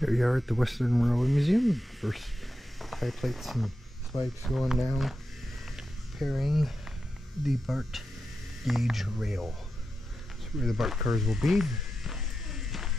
Here we are at the Western Railway Museum. First tie plates and spikes going down, pairing the BART gauge rail. That's where the BART cars will be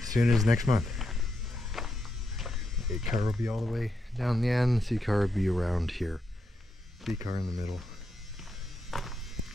as soon as next month. A car will be all the way down the end, C car will be around here. B car in the middle.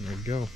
There we go.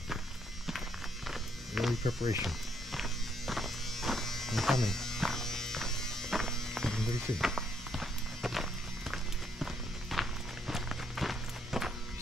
Early preparation. I'm coming.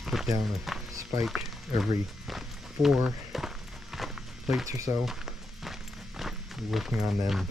Put down a spike every four plates or so. Working on them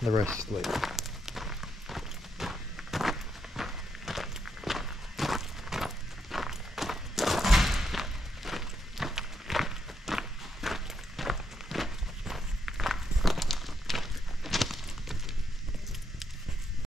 the rest later.